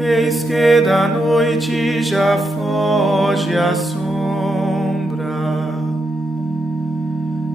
Eis que da noite já foge a sombra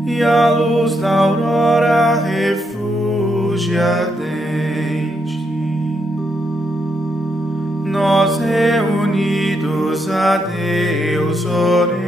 e a luz da aurora refúgio ardente. Nós reunidos a Deus oremos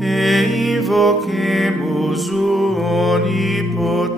e invoquemos o Onipotente.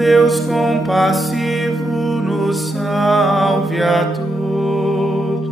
Deus compassivo nos salve a todos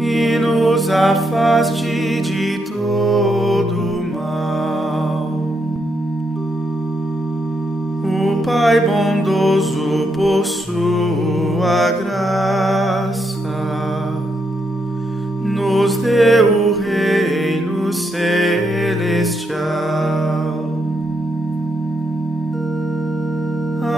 e nos afaste de todo mal. O Pai bondoso por sua graça nos deu o reino celestial.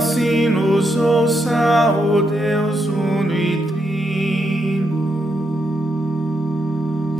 Assim nos ouça o Deus uno e trino,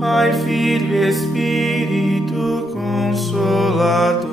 Pai, Filho e Espírito Consolador.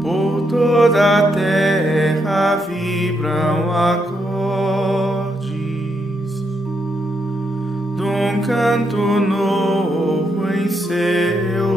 Por toda a terra vibram acordes de um canto novo em seu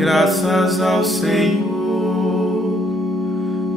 graças ao Senhor,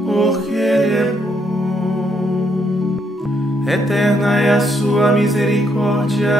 porque Ele é bom. Eterna é a sua misericórdia.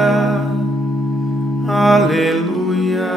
Aleluia.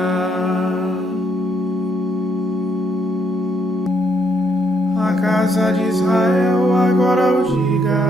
A casa de Israel agora o diga.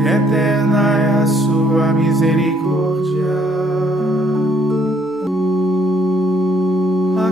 Eterna é a sua misericórdia.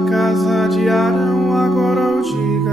Casa de Arão agora o diga,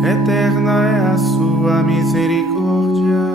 eterna é a sua misericórdia.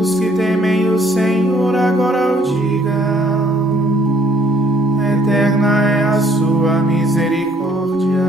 Os que temem o Senhor agora o digam, eterna é a sua misericórdia.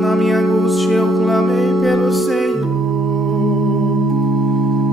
Na minha angústia eu clamei pelo Senhor,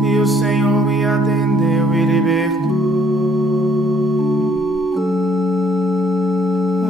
e o Senhor me atendeu e libertou.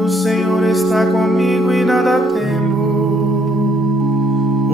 Senhor está comigo e nada temo.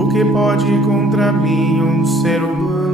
O que pode contra mim um ser humano?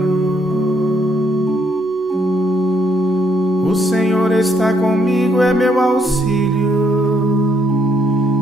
O Senhor está comigo, é meu auxílio.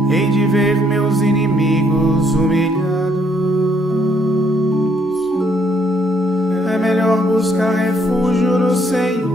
Hei de ver meus inimigos humilhados. É melhor buscar refúgio no Senhor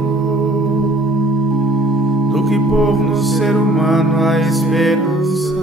que pôr no ser humano a esperança.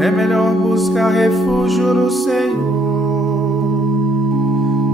É melhor buscar refúgio no Senhor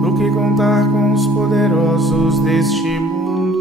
do que contar com os poderosos deste mundo.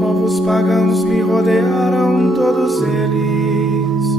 Povos pagãos me rodearam, todos eles,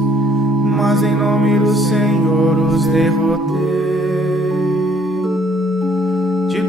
mas em nome do Senhor os derrotei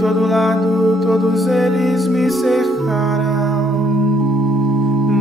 todo lado todos eles me cercaram,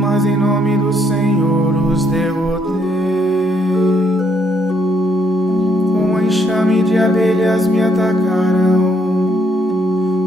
mas em nome do Senhor os derrotei. Com um enxame de abelhas me atacaram,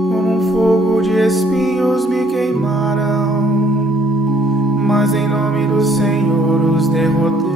como um fogo de espinhos me queimaram, mas em nome do Senhor os derrotei.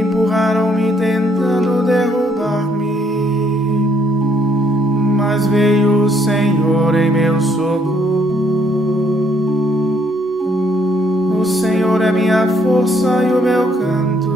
Empurraram-me tentando mas veio o Senhor em meu socorro. O Senhor é minha força e o meu canto,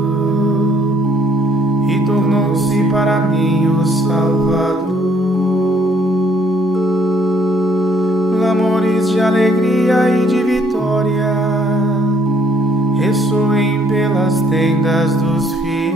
e tornou-se para mim o Salvador. Lamores de alegria e de vitória ressoem pelas tendas dos filhos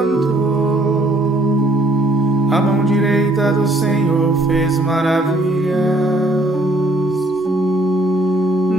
levantou. A mão direita do Senhor fez maravilhas.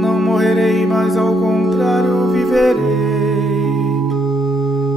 Não morrerei, mas ao contrário viverei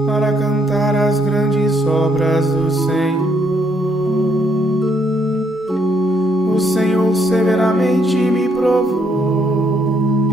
para cantar as grandes obras do Senhor. O Senhor severamente me provou,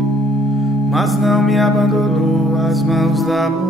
mas não me abandonou às mãos da morte.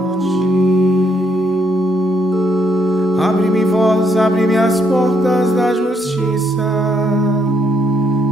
Abre-me, vós, abre-me as portas da justiça.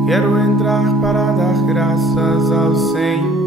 Quero entrar para dar graças ao Senhor.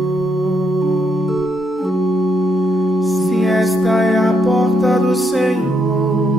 Se esta é a porta do Senhor,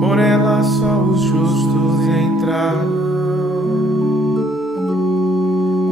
por ela só os justos entrarão.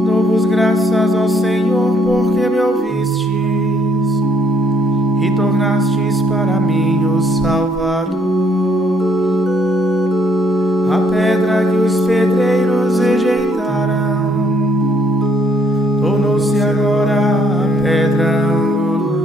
Dou-vos graças ao Senhor porque me ouvistes e tornastes para mim o Salvador. A pedra que os pedreiros rejeitaram tornou-se agora a pedra angular.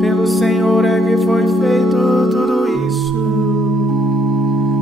Pelo Senhor é que foi feito tudo isso.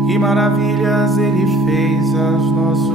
Que maravilhas Ele fez aos nossos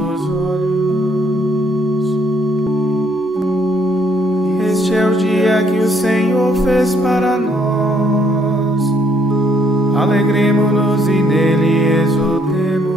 dia que o Senhor fez para nós. Alegremos-nos e nele exultemos.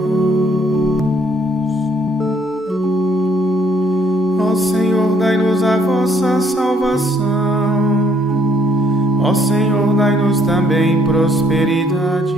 Ó Senhor, dai-nos a vossa salvação. Ó Senhor, dai-nos também prosperidade.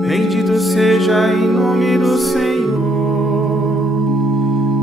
Bendito seja em nome do Senhor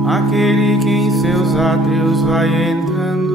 aquele que em seus átrios vai entrando.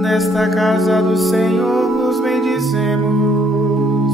Nesta casa do Senhor vos bendizemos,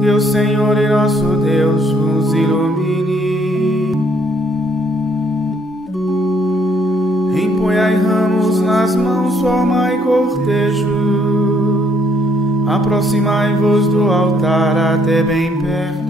que o Senhor e nosso Deus vos ilumine. Empunhai ramos nas mãos, formai cortejo, aproximai-vos do altar até bem perto.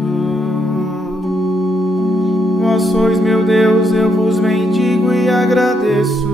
Sois meu Deus, eu vos bendigo e agradeço.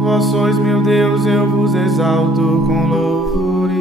Vós sois meu Deus, eu vos exalto com louvores.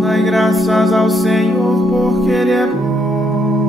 Dai graças ao Senhor, porque Ele é bom.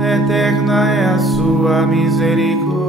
Eterna é a sua misericórdia.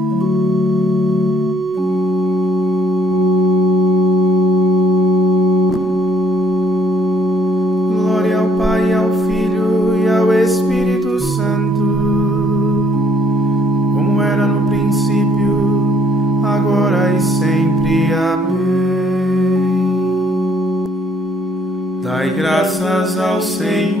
Dai graças ao Senhor,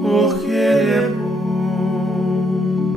porque Ele é bom.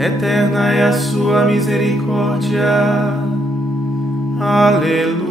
Eterna é a sua misericórdia. Aleluia.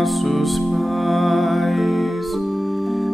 Nossos pais.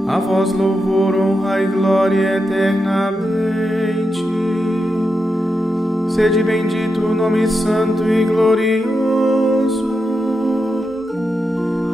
A vós louvor, honra e glória eternamente. Sede bendito o nome santo e glorioso.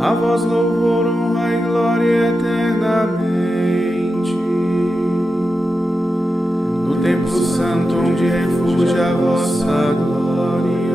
A vós louvor, honra e glória eternamente. No templo santo onde refugia a vossa glória.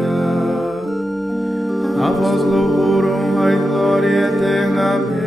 A vós louvor, honra e glória eternamente.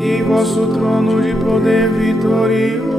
E em vosso trono de poder vitorioso.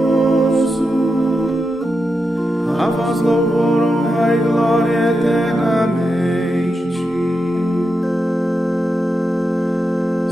A vós louvor, honra e glória eternamente.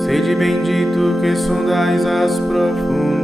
Sede bendito que sondais as profundezas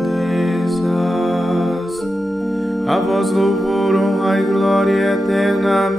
a vós louvor, honra e glória eternamente.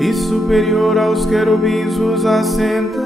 E superior aos querubins vos assentais,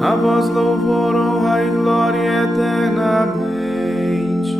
a vós louvor, honra e glória eternamente.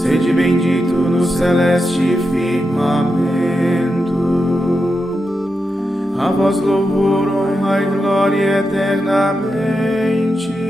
Sede bendito no celeste firmamento, a vós louvor, honra e glória eternamente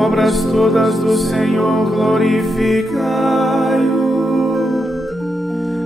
obras todas do Senhor glorificai-o.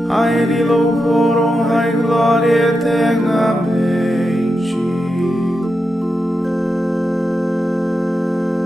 A Ele louvor, honra e glória eternamente.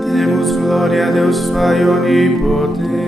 Temos glória a Deus Pai onipotente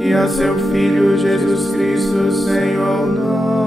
e a seu Filho Jesus Cristo, Senhor nosso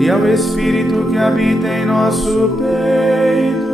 e ao Espírito que habita em nosso peito,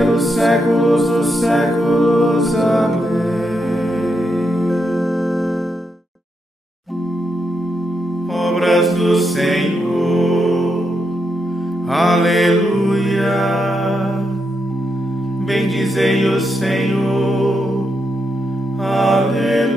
pelos séculos dos séculos. Amém. Obras do Senhor, Aleluia. Bendizei o Senhor, Aleluia.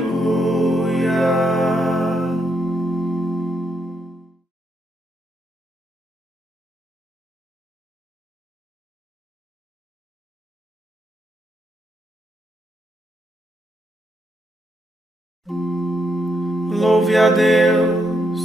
A Deus,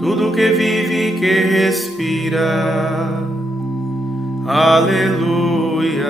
tudo que vive e que respira. Aleluia.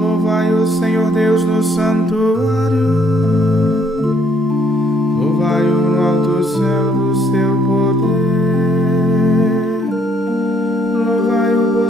Louvai o Senhor Deus no santuário,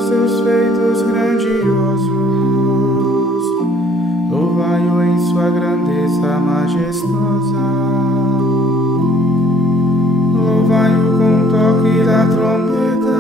seus feitos grandiosos. Louvai-o em sua grandeza majestosa. Louvai-o com o toque da trombeta.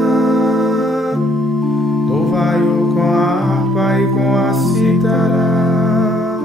Louvai-o com a harpa e com a cítara.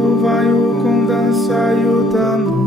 Louvai-o com dança e o tambor.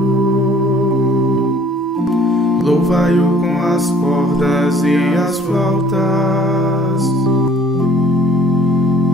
Louvai-o com as cordas e as flautas.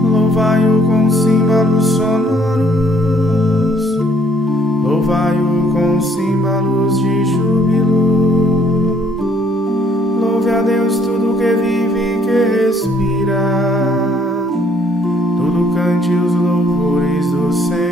Louvai-o com símbolos sonoros. Louvai-o com símbolos de júbilo. Louve a Deus tudo que vive e que respira. Tudo cante os louvores do Senhor.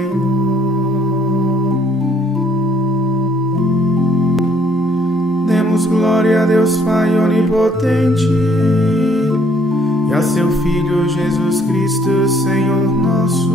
Deus Pai onipotente e a seu Filho Jesus Cristo, Senhor nosso,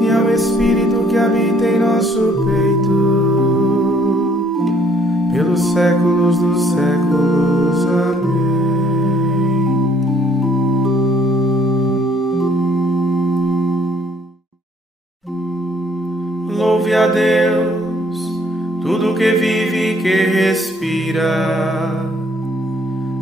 e ao Espírito que habita em nosso peito, pelos séculos dos séculos. Amém. Louve a Deus tudo que vive e que respira.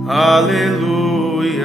Aleluia.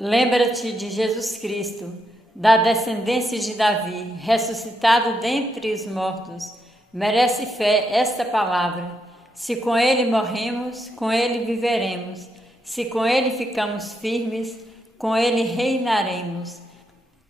Lembra-te de Jesus Cristo, da descendência de Davi, ressuscitado dentre os mortos Merece fé esta palavra. Se com ele morremos, com ele viveremos. Se com ele ficamos firmes, com ele reinaremos.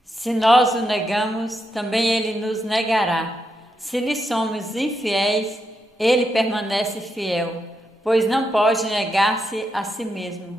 Se nós o negamos, também ele nos negará. Se lhe somos infiéis, ele permanece fiel, pois não pode negar-se a si mesmo.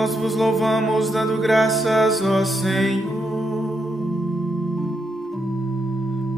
Nós vos louvamos, dando graças, ó Senhor.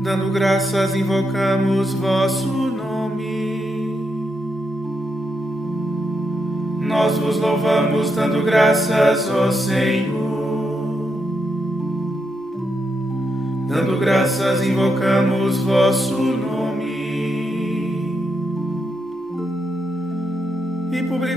Dando graças, invocamos vosso nome. Nós vos louvamos, dando graças, ó Senhor. Dando graças, invocamos vosso nome.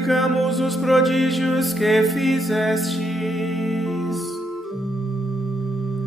Publicamos os prodígios que fizestes.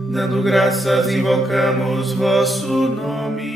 Dando graças, invocamos vosso nome.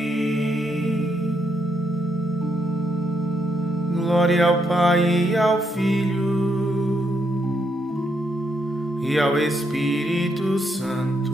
Glória ao Pai e ao Filho e ao Espírito Santo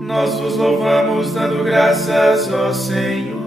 Nós vos louvamos, dando graças, ó Senhor.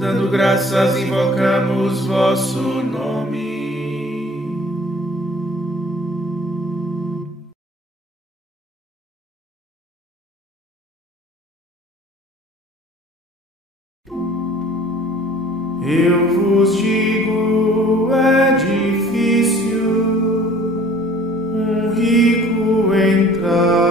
Dando graças, invocamos vosso nome.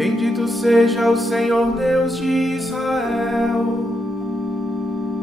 Bendito seja o Senhor Deus de Israel,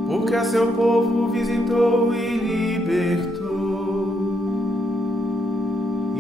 porque a seu povo visitou e libertou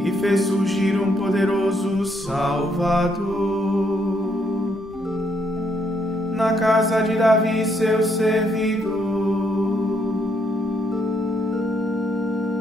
e fez surgir um poderoso Salvador. Na casa de Davi, seu servidor,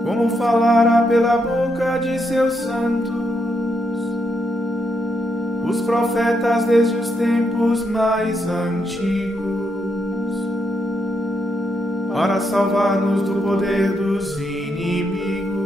como falara pela boca de seus santos, os profetas desde os tempos mais antigos, para salvar-nos do poder dos inimigos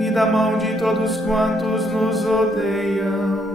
e da mão de todos quantos nos odeiam.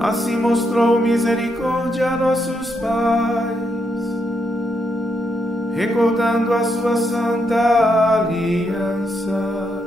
Assim mostrou misericórdia a nossos pais, recordando a sua santa aliança.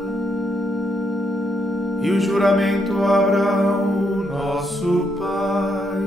E o juramento a Abraão, nosso pai,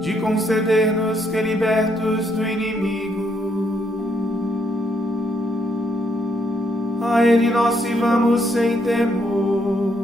de conceder-nos que libertos do inimigo a Ele nós sirvamos sem temor,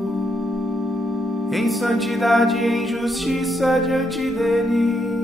em santidade e em justiça diante dEle,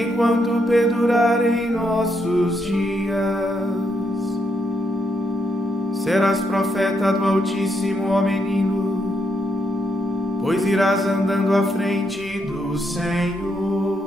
enquanto perdurarem nossos dias. Serás profeta do Altíssimo, ó menino, pois irás andando à frente do Senhor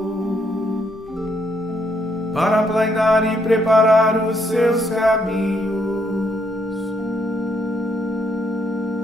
para planear e preparar os seus caminhos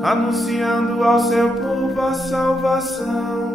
anunciando ao seu povo a salvação.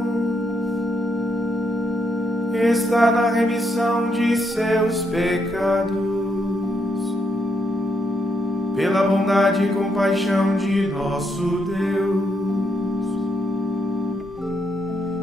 Está na remissão de seus pecados, pela bondade e compaixão de nosso Deus,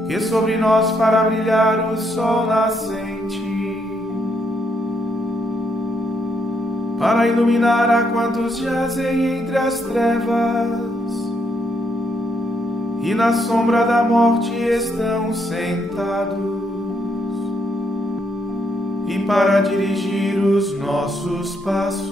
que sobre nós fará brilhar o sol nascente, para iluminar a quantos jazem entre as trevas e na sombra da morte estão sentados, e para dirigir os nossos passos,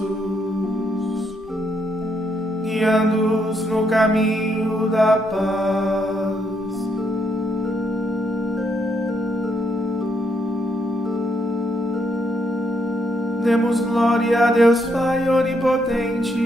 guiando-os no caminho da paz. Demos glória a Deus Pai onipotente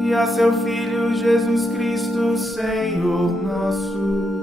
e a seu Filho Jesus Cristo, Senhor nosso,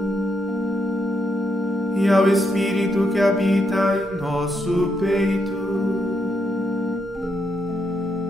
e ao Espírito que habita em nosso peito,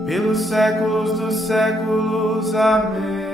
pelos séculos dos séculos. Amém.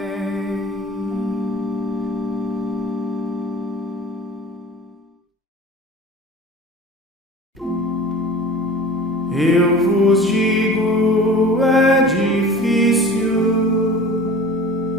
Eu vos digo, é difícil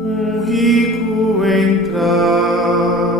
um rico entrar.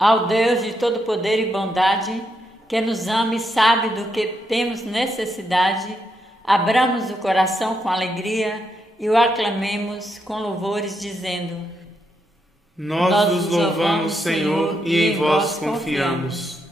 Ao Deus de todo poder e bondade, que nos ama e sabe do que temos necessidade, abramos o coração com alegria e o aclamemos com louvores, dizendo: Nós vos louvamos, Senhor, e em vós confiamos.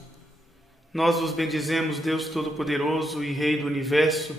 Nós vos bendizemos, Deus Todo-Poderoso e Rei do Universo,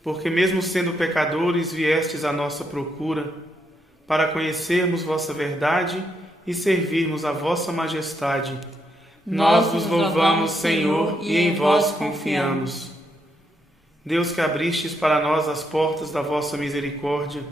porque, mesmo sendo pecadores, viestes à nossa procura, para conhecermos vossa verdade e servirmos a vossa majestade. Nós vos louvamos, Senhor, e em vós confiamos. Deus que abristes para nós as portas da vossa misericórdia,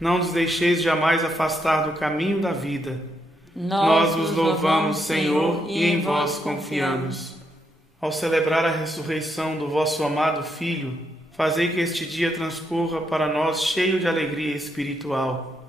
não nos deixeis jamais afastar do caminho da vida. Nós, vos louvamos, Senhor, e em vós confiamos. Ao celebrar a ressurreição do vosso amado Filho, fazei que este dia transcorra para nós cheio de alegria espiritual.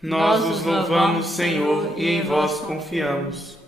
Nós vos louvamos, Senhor, e em vós confiamos.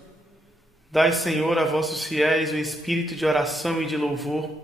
Dai, Senhor, a vossos fiéis o espírito de oração e de louvor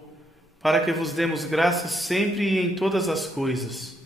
para que vos demos graça sempre e em todas as coisas.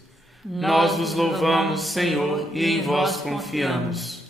Nós vos louvamos, Senhor, e em vós confiamos.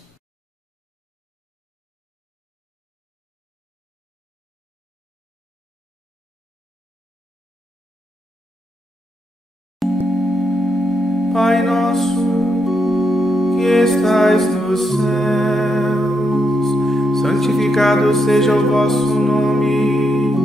Santificado seja o vosso nome.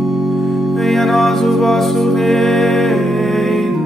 Venha a nós o vosso reino,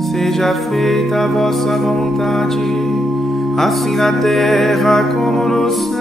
seja feita a vossa vontade, assim na terra como no céu.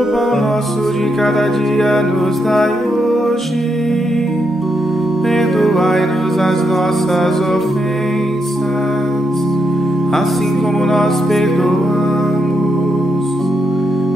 O pão nosso de cada dia nos dai hoje, perdoai-nos as nossas ofensas, assim como nós perdoamos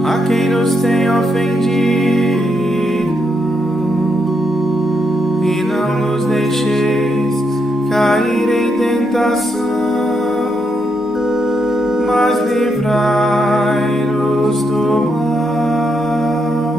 a quem nos tem ofendido e não nos deixeis cair em tentação, mas livrai-nos do mal.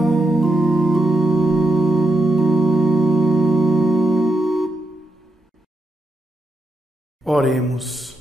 Oremos.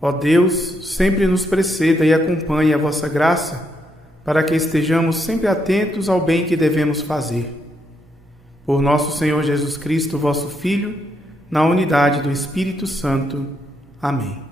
Ó Deus, sempre nos preceda e acompanhe a vossa graça, para que estejamos sempre atentos ao bem que devemos fazer por nosso Senhor Jesus Cristo, vosso Filho, na unidade do Espírito Santo. Amém.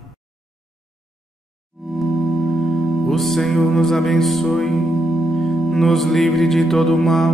O Senhor nos abençoe, nos livre de todo mal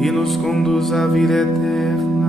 e nos conduz à vida eterna.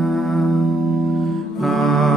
Amém.